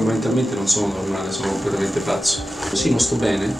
mentalmente non sono normale, sono completamente pazzo. Così non sto bene,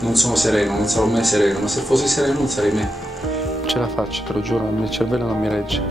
non sono sereno, non sarò mai sereno, ma se fossi sereno non sarei me. Ce la faccio, te lo giuro, il mio cervello non mi regge.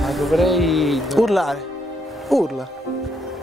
Ma dovrei... Urlare. Urla.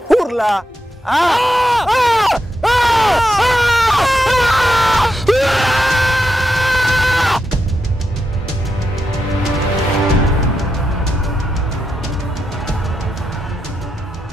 Urla! Ah! Ah!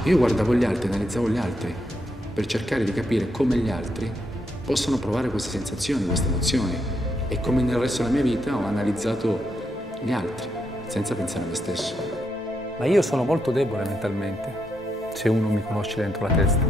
Io guardavo gli altri, analizzavo gli altri per cercare di capire come gli altri possono provare queste sensazioni, queste emozioni e come nel resto della mia vita ho analizzato gli altri senza pensare a me stesso. Ma io sono molto debole mentalmente, se uno mi conosce dentro la testa.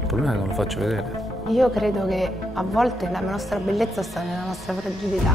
Il problema è che non lo faccio vedere. Io credo che a volte la nostra bellezza sta nella nostra fragilità.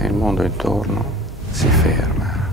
Il mondo intorno si ferma,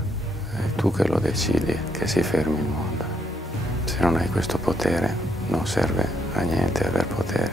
è tu che lo decidi che si fermi il mondo. Se non hai questo potere non serve a niente aver potere.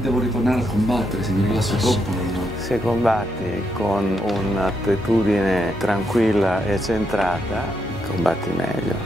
Devo ritornare a combattere, se mi rilasso troppo non... Se combatti con un'attitudine tranquilla e centrata, combatti meglio,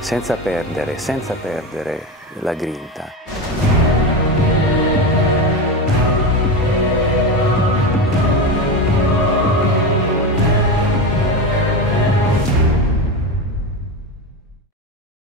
senza perdere, senza perdere la grinta.